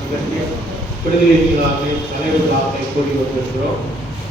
சங்கத்தின் பிரதிநிதிகளாக தலைவர்களாக கூடி வந்திருக்கிறோம்.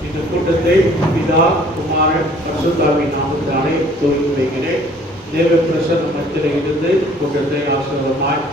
இந்த கூட்டத்தை பிதா குமாரன் பரிசுத்தாவின் நாமத்தானே துவங்கி வைக்கிறேன் தேவ பிரசன்ன மத்தியில் இருந்து கூட்டத்தை ஆசிரியமாய்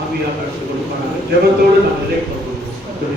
ஆமியா எடுத்துக் கொடுப்பாங்க ஜெபத்தோடு நாம் நிலை கொள்வோம்.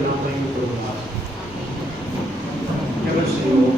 நாம் பயன்படுவோம் ஜெபம் செய்வோம்.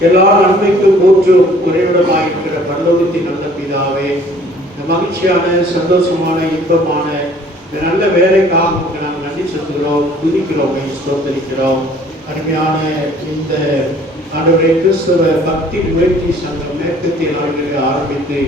எல்லா நன்மைக்கும் போற்றும் உறைவிடமாயிருக்கிற பரலோகத்தின் நல்ல பிதாவே மகிழ்ச்சியான சந்தோஷமான இன்பமான இந்த நல்ல வேலைக்காக உங்களுக்கு நாங்கள் நன்றி சொல்கிறோம் துதிக்கிறோம் ஸ்தோத்தரிக்கிறோம். அருமையான இந்த ஆண்டவரை கிறிஸ்தவ பக்தி முயற்சி சங்கம் மேற்கத்திய நாடுகளில் ஆரம்பித்து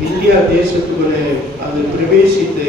இந்தியா தேசத்துக்குள்ளே அது பிரவேசித்து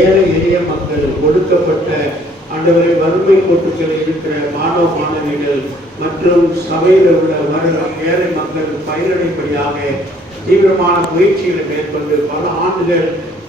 ஏழை எளிய மக்கள் ஒடுக்கப்பட்ட ஆண்டவரை வறுமை கொட்டுக்கள் இருக்கிற மாணவ மாணவிகள் மற்றும் சபையில் உள்ள வருகிற ஏழை மக்கள் பயனடைப்படியாக தீவிரமான முயற்சிகளை மேற்கொண்டு பல ஆண்டுகள்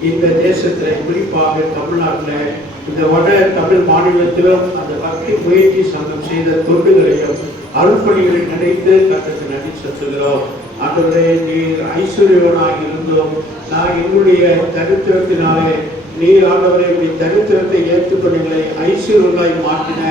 இந்த தேசத்தில் குறிப்பாக தமிழ்நாட்டில் இந்த வட தமிழ் மாநிலத்திலும் அந்த பக்தி முயற்சி சங்கம் செய்த தொண்டுகளையும் அருள்பணிகளை நினைத்து கட்டத்தை நன்றி செலுத்துகிறோம். ஆண்டவரே நீர் ஐஸ்வர்யவனாக இருந்தோம். நான் என்னுடைய தரித்திரத்தினாலே நீர் ஆண்டவரை உடைய தரித்திரத்தை ஏற்றுக்கொண்டுகளை ஐஸ்வர்யங்களாய் மாற்றின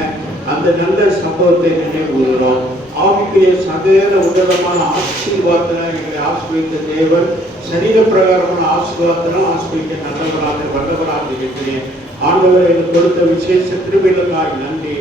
அந்த நல்ல சம்பவத்தை நினைவு கூறுகிறோம். ஆவிக்குரிய சகல உன்னதமான ஆசீர்வாதத்தினால் எங்களை ஆசிர்வதித்த தேவன் சரீர பிரகாரமான ஆசீர்வாதத்தினால் ஆசிர்வதிக்க நல்லவராக வல்லவராக இருக்கிறேன். ஆண்டவர் எனக்கு கொடுத்த விசேஷ திருவிழக்காய் நன்றி.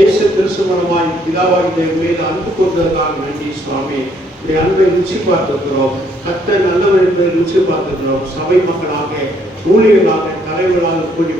ஏசு திருசுமணமாய் பிதாவாய் மேல் அன்பு கொண்டதற்காக நன்றி சுவாமி. உடைய அன்பை ருச்சி பார்த்திருக்கிறோம் கத்த நல்லவர் என்பதை ருச்சி பார்த்திருக்கிறோம் சபை மக்களாக ஊழியர்களாக தலைவர்களாக கூடி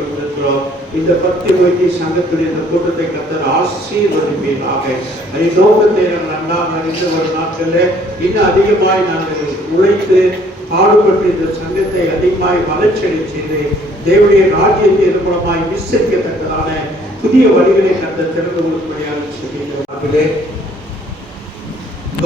வந்திருக்கிறோம் இந்த பக்தி வைத்திய சங்கத்தில் இந்த கூட்டத்தை கத்தர் ஆசீர்வதிப்பீராக. அதை நோக்கத்தை நாங்கள் நன்றாக அறிந்து வரும் நாட்களில் இன்னும் அதிகமாய் நாங்கள் உழைத்து பாடுபட்டு இந்த சங்கத்தை அதிகமாய் வளர்ச்சியடை செய்து தேவடைய ராஜ்யத்தை மூலமாய் விசரிக்கத்தக்கதான புதிய வழிகளை கத்த திறந்து கொடுக்கும்படியாக சொல்லியிருக்கிறார்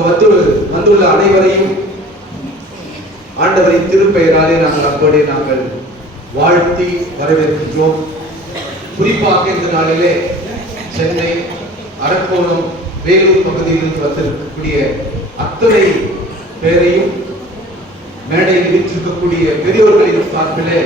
வந்து வந்துள்ள அனைவரையும் ஆண்டவரின் திருப்பெயராலே நாங்கள் அப்படி நாங்கள் வாழ்த்தி வரவேற்கின்றோம். குறிப்பாக இந்த நாளிலே சென்னை அரக்கோணம் வேலூர் பகுதியிலிருந்து வந்திருக்கக்கூடிய அத்தனை பேரையும் மேடையில் வீற்றிருக்கக்கூடிய பெரியோர்களின் சார்பிலே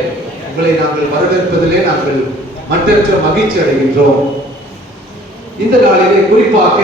உங்களை நாங்கள் வரவேற்பதிலே நாங்கள் மற்றற்ற மகிழ்ச்சி அடைகின்றோம். இந்த நாளிலே குறிப்பாக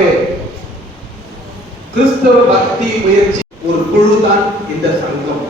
கிறிஸ்தவ பக்தி முயற்சி ஒரு குழுதான் இந்த சங்கம்.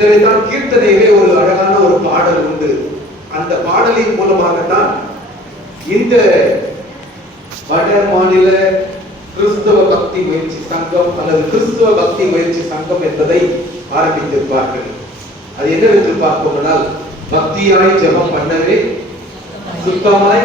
எனவே கீர்த்தனையிலே ஒரு அழகான ஒரு பாடல் உண்டு. அந்த பாடலின் மூலமாகத்தான் இந்த வட மாநில கிறிஸ்தவ பக்தி முயற்சி சங்கம் அல்லது கிறிஸ்தவ பக்தி முயற்சி சங்கம் என்பதை ஆரம்பித்திருப்பார்கள். அது என்னவென்று பார்ப்போம்னால் பக்தியாய் ஜெபம் பண்ணவே சுத்தமாய்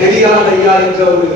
தெரியாத ஐயா என்ற ஒரு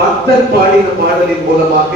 பக்தர் பாடின பாடலின் மூலமாக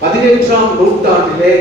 பதினெட்டாம் நூற்றாண்டிலே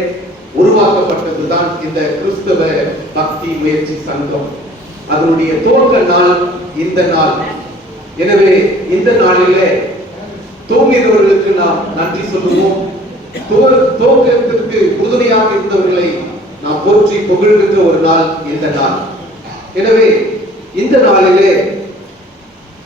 உருவாக்கப்பட்டதுதான் இந்த கிறிஸ்தவ பக்தி முயற்சி சங்கம். அதனுடைய துவக்க நாள் இந்த நாள். எனவே இந்த நாளிலே தூங்கினவர்களுக்கு நாம் நன்றி சொல்லுவோம். தோக்கத்திற்கு உறுதுணையாக இருந்தவர்களை நாம் போற்றி புகழ்கின்ற ஒரு நாள் இந்த நாள். எனவே இந்த நாளிலே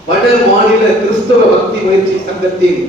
வட மாநில கிறிஸ்தவ பக்தி முயற்சி சங்கத்தின்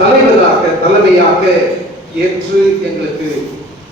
தலைவராக தலைமையாக ஏற்று எங்களுக்கு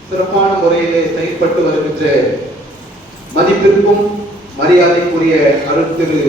சிறப்பான முறையிலே செயல்பட்டு வருகின்ற மதிப்பிற்கும் மரியாதைக்குரிய அருத்திரு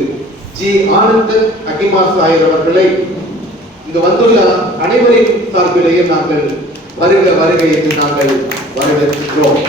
ஜி ஆனந்தன் அகிமாஸ் ஆயர் அவர்களை இங்கு வந்துள்ள அனைவரின் சார்பிலேயே நாங்கள் வருக வருகை என்று நாங்கள் வரவேற்கின்றோம்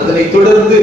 அதனைத் தொடர்ந்து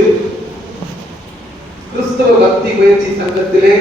கிறிஸ்தவ பக்தி முயற்சி சங்கத்திலே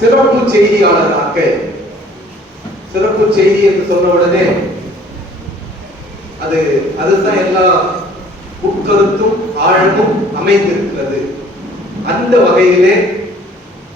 சிறப்பு செய்தியாளராக சிறப்பு செய்தி என்று சொன்ன உடனே அது அதுதான் எல்லா உட்கருத்தும் ஆழமும் அமைந்திருக்கிறது. அந்த வகையிலே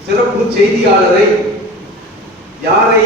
சிறப்பு செய்தியாளரை யாரை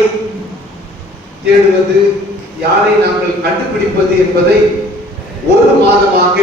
தேடுவது யாரை நாங்கள் கண்டுபிடிப்பது என்பதை ஒரு மாதமாக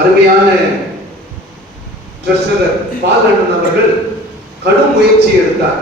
அருமையான ட்ரெஷரர் பாலண்ணன் அவர்கள் கடும் முயற்சி எடுத்தார்.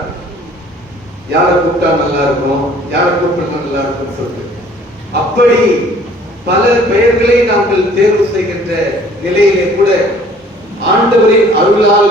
யாரை கூப்பிட்டா நல்லா இருக்கும் யாரை கூப்பிட்டா நல்லா இருக்கும் சொல்லிட்டு. அப்படி பல பெயர்களை நாங்கள் தேர்வு செய்கின்ற நிலையிலே கூட ஆண்டவரின் அருளால்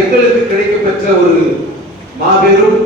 எங்களுக்கு கிடைக்கப்பெற்ற ஒரு மாபெரும்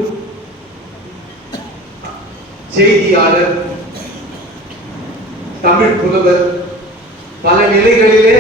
செய்தியாளர் தமிழ் புலவர் பல நிலைகளிலே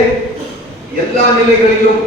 எல்லா நிலைகளிலும்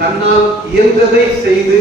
தன்னால் இயன்றதை செய்து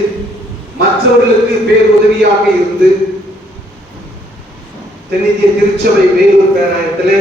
மற்றவர்களுக்கு பேருதவியாக இருந்து தென்னிந்திய திருச்சபை வேலூர் பேராயத்திலே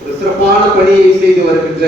ஒரு சிறப்பான பணியை செய்து வருகின்ற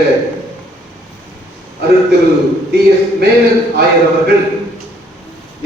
அருள் திரு டி எஸ் மேனன் ஆயர் அவர்கள்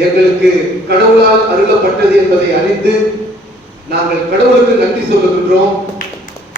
எங்களுக்கு கடவுளால் அருளப்பட்டது என்பதை அறிந்து நாங்கள் கடவுளுக்கு நன்றி சொல்லுகின்றோம்.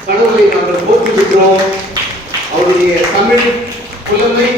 கடவுளை நாங்கள் போற்றுகின்றோம் அவருடைய தமிழ் புலமை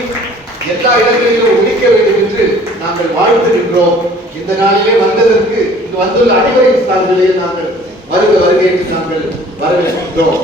எல்லா இடங்களிலும் ஒழிக்க வேண்டும் என்று நாங்கள் வாழ்த்துகின்றோம் இந்த நாளிலே வந்ததற்கு இங்கு வந்துள்ள அனைவரின் சார்பிலே நாங்கள் வருக வருக என்று நாங்கள் வரவேற்கின்றோம்.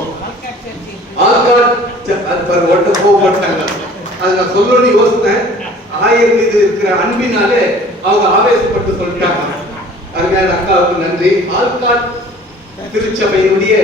ஒட்ட போக மாட்டாங்க. அதை நான் சொல்லணும்னு யோசித்தேன். ஆயர் மீது இருக்கிற அன்பினாலே அவங்க ஆவேசப்பட்டு சொல்லிட்டாங்க. அருமையான அக்காவுக்கு நன்றி. ஆல்காட் திருச்சபையினுடைய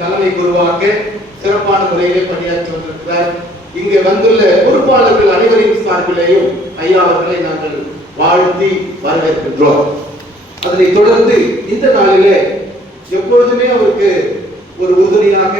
தலைமை குருவாக சிறப்பான முறையிலே பணியாற்றி வந்திருக்கிறார். இங்கே வந்துள்ள பொறுப்பாளர்கள் அனைவரின் சார்பிலேயும் ஐயா அவர்களை நாங்கள் வாழ்த்தி வரவேற்கின்றோம். அதனை தொடர்ந்து இந்த நாளிலே எப்பொழுதுமே அவருக்கு ஒரு உறுதுணையாக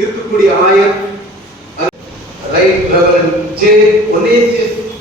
இருக்கக்கூடிய ஆயர் ரைட் ரெவரன் ஜே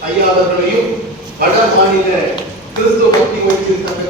ஐயா அவர்களையும் வட மாநில கிறிஸ்துவ பக்தி ஒன்றிய சங்க